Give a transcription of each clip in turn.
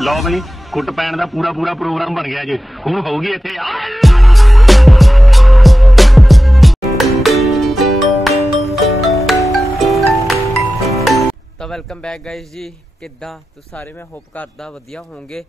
ਲਓ ਬਈ, ਕੁੱਟ ਪੈਣ ਦਾ ਪੂਰਾ ਪੂਰਾ ਪ੍ਰੋਗਰਾਮ ਬਣ ਗਿਆ ਜੀ। ਹੁਣ ਹੋਊਗੀ ਇੱਥੇ ਤਾਂ ਵੈਲਕਮ ਬੈਕ ਗਾਇਸ ਜੀ। ਕਿੱਦਾਂ? ਤੁਸੀਂ ਸਾਰੇ ਮੈਂ ਹੋਪ ਕਰਦਾ ਵਧੀਆ ਹੋਵੋਗੇ।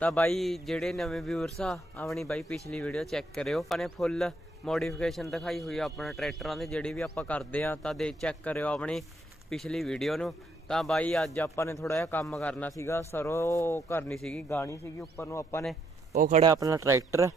ਤਾਂ ਬਾਈ, ਜਿਹੜੇ ਨਵੇਂ ਵਿਊਅਰਸ ਆ, ਆਪਣੀ ਬਾਈ ਪਿਛਲੀ ਵੀਡੀਓ ਚੈੱਕ ਕਰਿਓ। ਆਪਾਂ ਨੇ ਫੁੱਲ ਮੋਡੀਫਿਕੇਸ਼ਨ ਦਿਖਾਈ ਹੋਈ ਆ ਆਪਣਾ ਟਰੈਕਟਰਾਂ ਦੇ, ਜਿਹੜੀ ਵੀ ਆਪਾਂ ਕਰਦੇ ਆ, ਤਾਂ ਦੇ ਚੈੱਕ ਕਰਿਓ ਆਪਣੀ ਪਿਛਲੀ ਵੀਡੀਓ ਨੂੰ। ਤਾਂ ਬਾਈ ਅੱਜ ਆਪਾਂ ਨੇ ਥੋੜਾ ਜਿਹਾ ਕੰਮ ਕਰਨਾ ਸੀਗਾ। ਸਰੋਂ ਕਰਨੀ ਸੀਗੀ, ਗਾਣੀ ਸੀਗੀ ਉੱਪਰ ਨੂੰ ਆਪਾਂ ਨੇ। ਉਹ ਖੜਾ ਆਪਣਾ ਟਰੈਕਟਰ।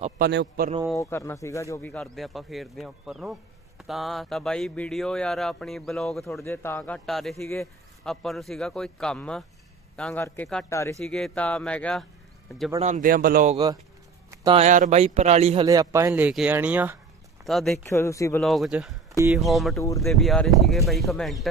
ਆਪਾਂ ਨੇ ਉੱਪਰ ਨੂੰ ਉਹ ਕਰਨਾ ਸੀਗਾ, ਜੋ ਵੀ ਕਰਦੇ ਆਪਾਂ ਫੇਰਦੇ ਆ ਉੱਪਰ ਨੂੰ। ਤਾਂ ਤਾਂ ਬਾਈ ਵੀਡੀਓ ਯਾਰ ਆਪਣੀ ਬਲੌਗ ਥੋੜੇ ਜਿਹੇ ਤਾਂ ਘੱਟ ਆ ਰਹੇ ਸੀਗੇ। ਆਪਾਂ ਨੂੰ ਸੀਗਾ ਕੋਈ ਕੰਮ। ਤਾਂ ਕਰਕੇ ਘੱਟ ਆ ਰਹੇ ਸੀਗੇ। ਤਾਂ ਮੈਂ ਕਿਹਾ, ਅੱਜ ਬਣਾਉਂਦੇ ਆ ਬਲੌਗ ਤਾਂ ਯਾਰ ਬਾਈ ਪਰਾਲੀ ਹਲੇ ਆਪਾਂ ਇਹ ਲੈ ਕੇ ਆਣੀ ਆ। ਤਾਂ ਦੇਖਿਓ ਤੁਸੀਂ ਬਲੌਗ 'ਚ। ਕੀ ਹੋਮ ਟੂਰ ਦੇ ਵੀ ਆ ਰਹੇ ਸੀਗੇ ਬਾਈ ਕਮੈਂਟ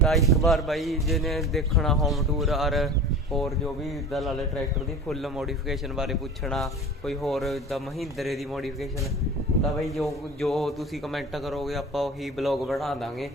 ਤਾਂ ਇੱਕ ਵਾਰ ਬਾਈ ਜਿਹਨੇ ਦੇਖਣਾ ਹੋਮ ਟੂਰ ਔਰ ਹੋਰ ਜੋ ਵੀ ਇਦਾਂ ਲਾਲੇ ਟਰੈਕਟਰ ਦੀ ਫੁੱਲ ਮੋਡੀਫਿਕੇਸ਼ਨ ਬਾਰੇ ਪੁੱਛਣਾ ਕੋਈ ਹੋਰ ਇਦਾਂ ਮਹਿੰਦਰੇ ਦੀ ਮੋਡੀਫਿਕੇਸ਼ਨ ਤਾਂ ਬਾਈ ਜੋ ਜੋ ਤੁਸੀਂ ਕਮੈਂਟ ਕਰੋਗੇ ਆਪਾਂ ਉਹੀ ਬਲੌਗ ਬਣਾ ਦਾਂਗੇ।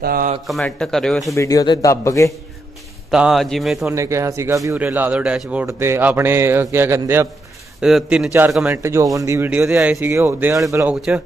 ਤਾਂ ਕਮੈਂਟ ਕਰਿਓ ਇਸ ਵੀਡੀਓ ਤੇ ਦੱਬ ਕੇ। ਤਾਂ ਜਿਵੇਂ ਤੁਹਾਨੂੰ ਕਿਹਾ ਸੀਗਾ ਵੀ ਉਰੇ ਲਾ ਦਿਓ ਡੈਸ਼ਬੋਰਡ ਤੇ ਆਪਣੇ ਅਹ, ਕਿਆ ਕਹਿੰਦੇ ਆ ਤਿੰਨ ਚਾਰ ਕਮੈਂਟ ਜੋਬਨ ਦੀ ਵੀਡੀਓ ਤੇ ਆਏ ਸੀਗੇ ਉਹਦੇ ਵਾਲੇ ਬਲੌਗ 'ਚ।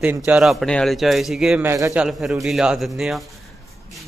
ਤਿੰਨ ਚਾਰ ਆਪਣੇ ਵਾਲੇ 'ਚ ਆਏ ਸੀਗੇ ਮੈਂ ਕਿਹਾ ਚੱਲ ਫਿਰ ਉਰੀ ਲਾ ਦਿੰਦੇ ਆ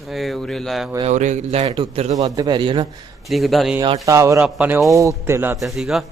ਇਹ ਉਰੇ ਲਾਇਆ ਹੋਇਆ, ਉਰੇ ਲਾਈਟ ਉੱਤਰ ਤੋਂ ਵੱਧ ਪੈ ਰਹੀ ਹੈ ਨਾ। ਦਿਖਦਾ ਨਹੀਂ ਆ ਟਾਵਰ ਆਪਾਂ ਨੇ ਉਹ ਉੱਤੇ ਲਾਤਿਆ ਸੀਗਾ।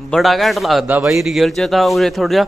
ਬੜਾ ਘੈਂਟ ਲੱਗਦਾ ਬਾਈ ਰੀਅਲ 'ਚ ਤਾਂ ਉਰੇ ਥੋੜਾ ਜਿਹਾ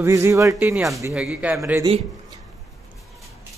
ਵਿਜ਼ਿਬਿਲਟੀ ਨਹੀਂ ਆਉਂਦੀ ਹੈਗੀ ਕੈਮਰੇ ਦੀ।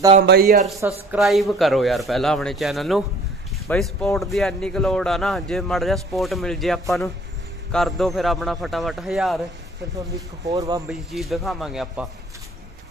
ਤਾਂ ਬਾਈ ਯਾਰ ਸਬਸਕ੍ਰਾਈਬ ਕਰੋ ਯਾਰ ਪਹਿਲਾਂ ਆਪਣੇ ਚੈਨਲ ਨੂੰ। ਬਾਈ ਸਪੋਰਟ ਦੀ ਐਨੀ ਕੁ ਲੋੜ ਆ ਨਾ, ਜੇ ਮੜ ਜਾ ਸਪੋਰਟ ਮਿਲ ਜੇ ਆਪਾਂ ਨੂੰ, ਕਰ ਦੋ ਫਿਰ ਆਪਣਾ ਫਟਾਫਟ ਹਜ਼ਾਰ। ਫਿਰ ਤੁਹਾਨੂੰ ਇੱਕ ਹੋਰ ਬੰਬ ਦੀ ਚੀਜ਼ ਦਿਖਾਵਾਂਗੇ ਆਪਾਂ।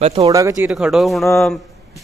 ਬਸ ਥੋੜਾ ਕੁ ਚੀਰ ਖੜੋ, ਹੁਣ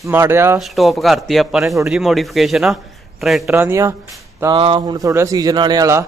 ਮੜ ਜਾ ਸਟਾਪ ਕਰਤੀ ਆਪਾਂ ਨੇ ਥੋੜੀ ਜੀ ਮੋਡੀਫਿਕੇਸ਼ਨ ਆ ਟਰੈਕਟਰਾਂ ਦੀਆਂ। ਤਾਂ ਹੁਣ ਥੋੜਾ ਸੀਜ਼ਨ ਵਾਲੇ ਵਾਲਾ।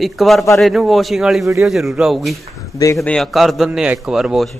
ਇੱਕ ਵਾਰ ਪਰ ਇਹਨੂੰ ਵਾਸ਼ਿੰਗ ਵਾਲੀ ਵੀਡੀਓ ਜ਼ਰੂਰ ਆਊਗੀ। ਦੇਖਦੇ ਆ ਕਰ ਦਿੰਨੇ ਆ ਇੱਕ ਵਾਰ ਵਾਸ਼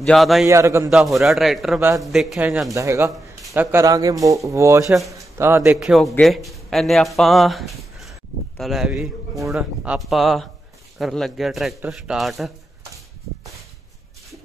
ਜ਼ਿਆਦਾ ਹੀ ਯਾਰ ਗੰਦਾ ਹੋ ਰਿਹਾ ਟਰੈਕਟਰ ਬਸ ਦੇਖਿਆ ਨਹੀਂ ਜਾਂਦਾ ਹੈਗਾ। ਤਾਂ ਕਰਾਂਗੇ ਵਾਸ਼ ਤਾਂ ਦੇਖਿਓ ਅੱਗੇ ਐਨੇ ਆਪਾਂ ਤਾਂ ਲੈ ਵੀ, ਹੁਣ ਆਪਾਂ ਕਰਨ ਲੱਗਿਆ ਟਰੈਕਟਰ ਸਟਾਰਟ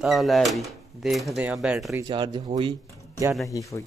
ਤਾਂ ਲੈ ਵੀ, ਦੇਖਦੇ ਆ ਬੈਟਰੀ ਚਾਰਜ ਹੋਈ। ਜਾਂ ਨਹੀਂ ਹੋਈ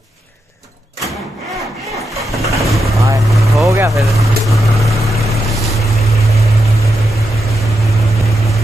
ਆਏ, ਹੋ ਗਿਆ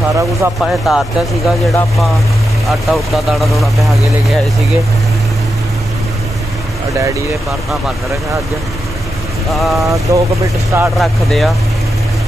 ਸਾਰਾ ਕੁਝ ਆਪਾਂ ਨੇ ਤਾਰਤਾ ਸੀਗਾ, ਜਿਹੜਾ ਆਪਾਂ ਆਟਾ ਉੱਟਾ ਦਾਣਾ ਦੋਣਾ ਪਿਹਾ ਕੇ ਲੈ ਕੇ ਆਏ ਸੀਗੇ। ਆ ਡੈਡੀ ਨੇ ਪਰਨਾ ਮੰਨ ਰਿਹਾ ਅੱਜ। ਤਾਂ 2 ਮਿੰਟ ਸਟਾਰਟ ਰੱਖਦੇ ਆ।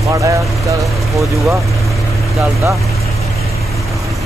ਮਾੜਾ ਜਿਹਾ ਚੱਲ, ਹੋ ਜਾਊਗਾ, ਚੱਲਦਾ।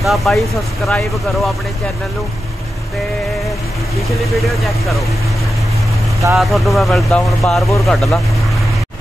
ਤਾਂ ਬਾਈ ਸਬਸਕ੍ਰਾਈਬ ਕਰੋ ਆਪਣੇ ਚੈਨਲ ਨੂੰ ਤੇ ਪਿਛਲੀ ਵੀਡੀਓ ਚੈੱਕ ਕਰੋ। ਤਾਂ ਤੁਹਾਨੂੰ ਮੈਂ ਮਿਲਦਾ ਹੁਣ ਬਾਰ-ਬੋਰ ਕੱਢ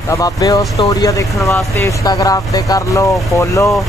ਤਾਂ ਬਾਬੇ, ਉਹ ਸਟੋਰੀਆਂ ਦੇਖਣ ਵਾਸਤੇ ਇੰਸਟਾਗ੍ਰam ਤੇ ਕਰ ਲਓ ਫੋਲੋ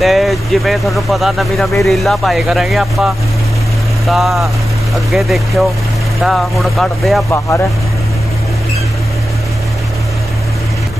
ਤੇ ਜਿਵੇਂ ਤੁਹਾਨੂੰ ਪਤਾ ਨਵੀਂ ਨਵੀਂ ਰੀਲਾਂ ਪਾਏ ਕਰਾਂਗੇ ਆਪਾਂ। ਤਾਂ ਅੱਗੇ ਦੇਖਿਓ, ਤਾਂ ਹੁਣ ਕੱਢਦੇ ਆ ਬਾਹਰ।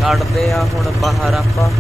ਕੱਢਦੇ ਆ ਹੁਣ ਬਾਹਰ ਆਪਾਂ।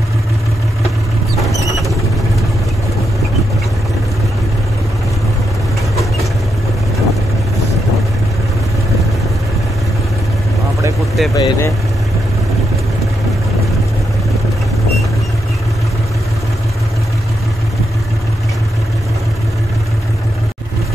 ਆਪਣੇ ਕੁੱਤੇ ਪਏ ਨੇ।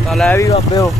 ਤਾਂ ਲੈ ਵੀ ਬਾਬਿਓ,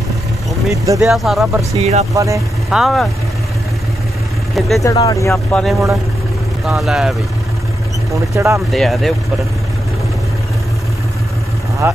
ਉਮੀਦ ਤੇ ਆ ਸਾਰਾ ਬਰਸੀਨ ਆਪਾਂ ਨੇ। ਹਾਂ ਵਾ ਕਿੱਦੇ ਚੜਾਣੀ ਆਪਾਂ ਨੇ ਹੁਣ। ਤਾਂ ਲੈ ਵੀ, ਹੁਣ ਚੜਾਉਂਦੇ ਆ ਇਹਦੇ ਉੱਪਰ। ਆ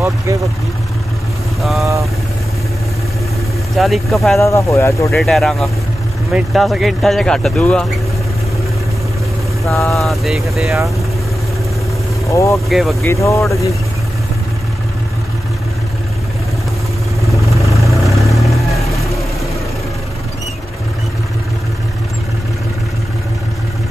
ਓਕੇ ਬੱਕੀ ਤਾਂ ਚੱਲ ਇੱਕ ਫਾਇਦਾ ਤਾਂ ਹੋਇਆ ਛੋਟੇ ਟਾਇਰਾਂ ਦਾ। ਮਿੰਟਾਂ ਸਕਿੰਟਾਂ 'ਚ ਕੱਟ ਦੂਗਾ ਤਾਂ ਦੇਖਦੇ ਆ ਉਹ ਅੱਗੇ ਵੱਗੀ ਥੋੜ ਜੀ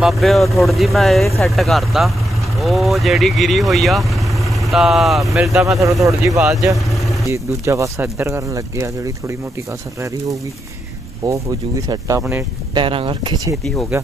ਬਾਬੇ ਥੋੜੀ ਜੀ ਮੈਂ ਇਹ ਸੈੱਟ ਕਰਤਾ। ਉਹ ਜਿਹੜੀ ਗਿਰੀ ਹੋਈ ਆ, ਤਾਂ ਮਿਲਦਾ ਮੈਂ ਤੁਹਾਨੂੰ ਥੋੜੀ ਜੀ ਬਾਅਦ ਚ। ਇਹ ਦੂਜਾ ਪਾਸਾ ਇੱਧਰ ਕਰਨ ਲੱਗੇ ਆ, ਜਿਹੜੀ ਥੋੜੀ ਮੋਟੀ ਕਸਰ ਰਹਿ ਰਹੀ ਹੋਊਗੀ, ਉਹ ਹੋ ਜੂਗੀ ਸੈੱਟ ਆਪਣੇ ਟਾਇਰਾਂ ਕਰਕੇ ਛੇਤੀ ਹੋ ਗਿਆ।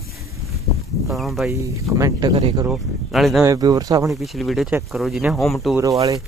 ਤਾਂ ਬਾਈ ਕਮੈਂਟ ਕਰੇ ਕਰੋ। ਨਾਲੇ ਨਵੇਂ ਵਿਊਅਰਸ ਆਪਣੀ ਪਿਛਲੀ ਵੀਡੀਓ ਚੈੱਕ ਕਰੋ, ਜਿਹਨੇ ਹੋਮ ਟੂਰ ਵਾਲੇ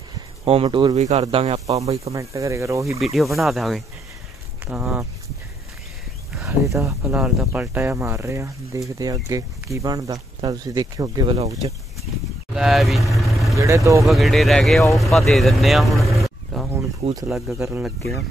ਹੋਮ ਟੂਰ ਵੀ ਕਰ ਦਾਂਗੇ ਆਪਾਂ, ਬਾਈ ਕਮੈਂਟ ਕਰੇ ਕਰੋ, ਉਹੀ ਵੀਡੀਓ ਬਣਾ ਦਾਂਗੇ। ਤਾਂ ਹਜੇ ਤਾਂ ਫਿਲਹਾਲ ਦਾ ਪਲਟਾ ਜਿਹਾ ਮਾਰ ਰਹੇ ਆ ਦੇਖਦੇ ਆ ਅੱਗੇ ਕੀ ਬਣਦਾ। ਤਾਂ ਤੁਸੀਂ ਦੇਖਿਓ ਅੱਗੇ ਵਲੌਗ 'ਚ। ਲੈ ਵੀ ਜਿਹੜੇ ਦੋ ਗੇੜੇ ਰਹਿ ਗਏ ਆ, ਉਹ ਆਪਾਂ ਦੇ ਦਿੰਨੇ ਆ ਹੁਣ। ਤਾਂ ਹੁਣ ਫੂਸ ਲੱਗ ਕਰਨ ਲੱਗੇ ਆ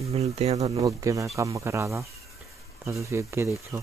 ਮਿਲਦੇ ਆ ਤੁਹਾਨੂੰ ਅੱਗੇ ਮੈਂ ਕੰਮ ਕਰਾਦਾ। ਤਾਂ ਤੁਸੀਂ ਅੱਗੇ ਦੇਖਿਓ।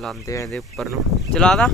ਚਲਾਉਂਦੇ ਆ ਇਹਦੇ ਉੱਪਰ ਨੂੰ। ਚਲਾ ਦਾ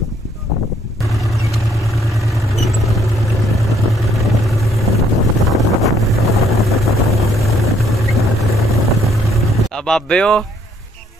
ਆ ਬਾਬਿਓ,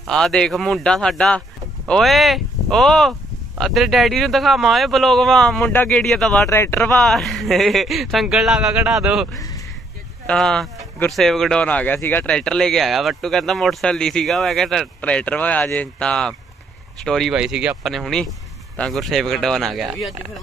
ਆ ਦੇਖ ਮੁੰਡਾ ਸਾਡਾ। ਓਏ, ਓ, ਆ ਤੇਰੇ ਡੈਡੀ ਨੂੰ ਦਿਖਾਵਾਂ ਏ ਬਲੌਗ ਵਾ। ਮੁੰਡਾ ਗੇੜੀਆ ਦਵਾ, ਟਰੈਕਟਰ ਵਾ। ਸੰਗਲ ਲਾਗਾ ਕਢਾ ਦੋ। ਤਾਂ ਗੁਰਸੇਵ ਗਡਾਉਣ ਆ ਗਿਆ ਸੀਗਾ, ਟਰੈਕਟਰ ਲੈ ਕੇ ਆਇਆ। ਵੱਟੂ ਕਹਿੰਦਾ ਮੋਟਰਸਾਈਕਲ ਨਹੀਂ ਸੀਗਾ। ਮੈਂ ਕਿਹਾ ਟਰੈਕਟਰ ਵਾ ਆ ਜੇ ਤਾਂ। ਸਟੋਰੀ ਪਾਈ ਸੀਗੀ ਆਪਾਂ ਨੇ ਹੁਣੀ ਤਾਂ ਗੁਰਸੇਵ ਗਡਾਉਣ ਆ ਗਿਆ।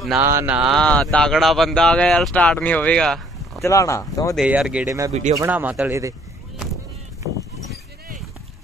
ਨਾ ਨਾ ਤਾਗੜਾ ਬੰਦਾ ਆ ਗਿਆ ਯਾਰ ਸਟਾਰਟ ਨਹੀਂ ਹੋਵੇਗਾ। ਚਲਾਣਾ ਤੂੰ ਦੇ ਯਾਰ ਗੇੜੇ ਮੈਂ ਵੀਡੀਓ ਬਣਾਵਾਂ ਤਲੇ ਤੇ।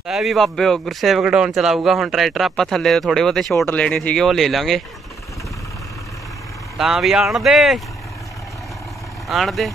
ਐ ਵੀ ਬਾਬੇ ਉਹ ਗੁਰਸੇਵ ਗਡਾਉਣ ਚਲਾਊਗਾ ਹੁਣ ਟਰੈਕਟਰ ਆਪਾਂ ਥੱਲੇ ਦੇ ਥੋੜੇ ਬਹੁਤੇ ਸ਼ੋਟ ਲੈਣੇ ਸੀਗੇ ਉਹ ਲੈ ਲਾਂਗੇ। ਤਾਂ ਵੀ ਆਣ ਦੇ ਆਣ ਦੇ।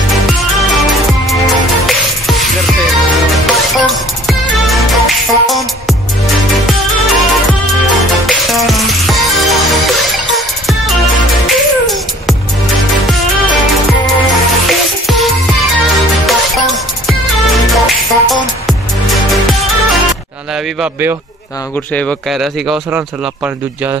ਵੀ ਬਾਬਿਓ ਤਾਂ ਗੁਰਸੇਵਕ ਕਹਿ ਰਿਹਾ ਸੀਗਾ ਉਸ ਰੰਸਲ ਆਪਾਂ ਨੇ ਦੂਜਾ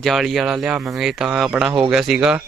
ਜਾਲੀ ਵਾਲਾ ਲਿਆਵਾਂਗੇ ਤਾਂ ਆਪਣਾ ਹੋ ਗਿਆ ਸੀਗਾ।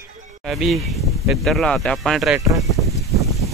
ਮੈਂ ਵੀ ਇੱਧਰ ਲਾਤੇ ਆਪਾਂ ਨੇ ਟਰੈਕਟਰ।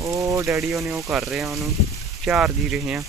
ਉਹ ਡੈਡੀ ਉਹਨੇ ਉਹ ਕਰ ਰਹੇ ਆ ਉਹਨੂੰ ਚਾਰ ਜੀ ਰਹੇ ਆ।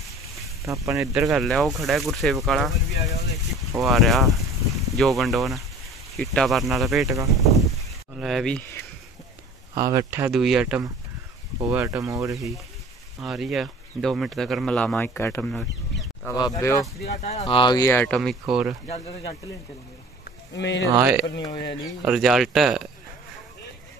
ਤਾਂ ਆਪਾਂ ਨੇ ਇੱਧਰ ਕਰ ਲਿਆ ਉਹ ਖੜਾ ਗੁਰਸੇਵਕ ਵਾਲਾ। ਉਹ ਆ ਰਿਹਾ ਜੋ ਗੰਡੋਨ ਚਿੱਟਾ ਵਰਨਾ ਦਾ ਭੇਟਗਾ। ਲੈ ਵੀ ਆ ਬੈਠਾ ਦੂਈ ਆਈਟਮ ਉਹ ਆਈਟਮ ਹੋ। ਰਹੀ ਆ ਰਹੀ ਆ 2 ਮਿੰਟ ਤੱਕ ਮਿਲਾਵਾਂ ਇੱਕ ਆਈਟਮ ਨਾਲ। ਇਹ- ਉੱਪਰ ਨਹੀਂ ਹੋਇਆ ਲਈ ਰਿਜ਼ਲਟ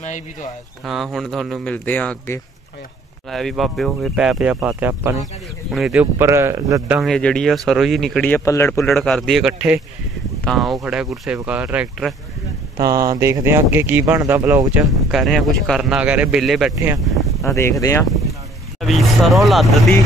ਮੈਂ ਵੀ ਤਾਂ ਆਇਆ ਹਾਂ ਹੁਣ ਤੁਹਾਨੂੰ ਮਿਲਦੇ ਆ ਅੱਗੇ। ਆਇਆ। ਲੈ ਵੀ ਬਾਬੇ ਹੋਏ ਪੈਪ ਜਿਹਾ ਪਾਤੇ ਆਪਾਂ ਨੇ। ਹੁਣ ਇਹਦੇ ਉੱਪਰ ਲੱਦਾਂਗੇ ਜਿਹੜੀ ਆ ਸਰੋ ਜੀ ਨਿਕੜੀ ਆ ਪੱਲੜ ਪੁੱਲੜ ਕਰਦੀ ਆ ਇਕੱਠੇ। ਤਾਂ ਉਹ ਖੜਾ ਹੈ ਗੁਰਸੇਵਕ ਦਾ ਟਰੈਕਟਰ ਤਾਂ ਦੇਖਦੇ ਆ ਅੱਗੇ ਕੀ ਬਣਦਾ ਬਲੌਗ 'ਚ। ਕਹਿ ਰਹੇ ਆ ਕੁਝ ਕਰਨਾ ਕਹਿ ਰਹੇ ਵਿਹਲੇ ਬੈਠੇ ਆ ਤਾਂ ਦੇਖਦੇ ਆ ਵੀ ਸਰੋਂ ਲੱਦਦੀ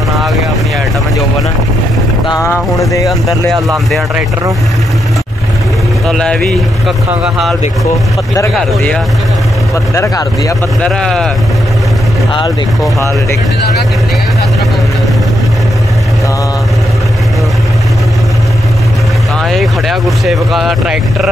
ਹੁਣ ਆ ਗਿਆ ਆਪਣੀ ਆਈਟਮ ਜੋਬਨ ਤਾਂ ਹੁਣ ਦੇ ਅੰਦਰ ਲਿਆ ਲਾਉਂਦੇ ਆ ਟਰੈਕਟਰ ਨੂੰ। ਤਾਂ ਲੈ ਵੀ ਕੱਖਾਂ ਦਾ ਹਾਲ ਦੇਖੋ। ਪੱਧਰ ਕਰਦੇ ਆ। ਪੱਧਰ ਕਰਦੀ ਆ ਪੱਧਰ ਹਾਲ ਦੇਖੋ ਹਾਲ ਦੇਖ ਤਾਂ ਤਾਂ ਇਹ ਖੜਿਆ ਗੁਰਸੇਵਕ ਦਾ ਟਰੈਕਟਰ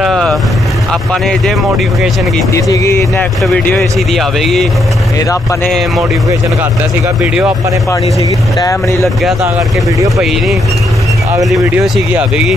ਆਪਾਂ ਨੇ ਜੇ ਮੋਡੀਫਿਕੇਸ਼ਨ ਕੀਤੀ ਸੀਗੀ ਨੈਕਸਟ ਵੀਡੀਓ ਇਸੀ ਦੀ ਆਵੇਗੀ। ਇਹਦਾ ਆਪਾਂ ਨੇ ਮੋਡੀਫਿਕੇਸ਼ਨ ਕਰਤਾ ਸੀਗਾ। ਵੀਡੀਓ ਆਪਾਂ ਨੇ ਪਾਣੀ ਸੀਗੀ। ਟਾਈਮ ਨਹੀਂ ਲੱਗਿਆ, ਤਾਂ ਕਰਕੇ ਵੀਡੀਓ ਪਈ ਨਹੀਂ। ਅਗਲੀ ਵੀਡੀਓ ਸੀਗੀ, ਆਵੇਗੀ।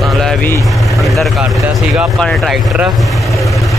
ਤਾਂ ਲੈ ਵੀ ਅੰਦਰ ਕਰਤਾ ਸੀਗਾ ਆਪਾਂ ਨੇ ਟਰੈਕਟਰ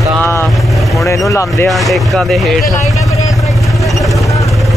ਤਾਂ ਹੁਣ ਇਹਨੂੰ ਲਾਉਂਦੇ ਆ ਟੇਕਾਂ ਦੇ ਹੇਠ ਲਾਈਟ ਹੈ ਮੇਰੇ ਟਰੈਕਟਰ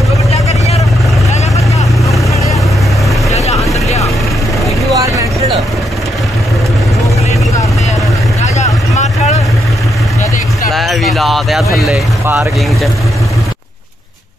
ਤੋਂ ਬੱਚਾ ਕਰੀ ਯਾਰ ਜਾ ਜਾ ਬੱਚਾ ਜਾ ਜਾ ਅੰਦਰ ਲਿਆ ਇਫ ਯੂ ਆਰ ਮੈਂਟਡ ਨਹੀਂ ਕਰਦੇ ਯਾਰ ਜਾ ਜਾ ਮਾਰ ਛੜ ਜਾਂ ਦੇਖ start ਲੈ ਵੀ ਲਾ ਦਿਆ ਥੱਲੇ ਪਾਰਕਿੰਗ 'ਚ।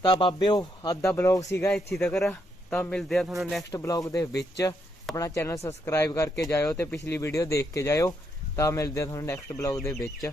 ਤਾਂ ਬਾਬਿਓ, ਅੱਜ ਦਾ ਬਲੌਗ ਸੀਗਾ ਇੱਥੇ ਤੱਕ। ਤਾਂ ਮਿਲਦੇ ਆ ਤੁਹਾਨੂੰ ਨੈਕਸਟ ਬਲੌਗ ਦੇ ਵਿੱਚ। ਆਪਣਾ ਚੈਨਲ ਸਬਸਕ੍ਰਾਈਬ ਕਰਕੇ ਜਾਇਓ ਤੇ ਪਿਛਲੀ ਵੀਡੀਓ ਦੇਖ ਕੇ ਜਾਇਓ। ਤਾਂ ਮਿਲਦੇ ਆ ਤੁਹਾਨੂੰ ਨੈਕਸਟ ਬਲੌਗ ਦੇ ਵਿੱਚ।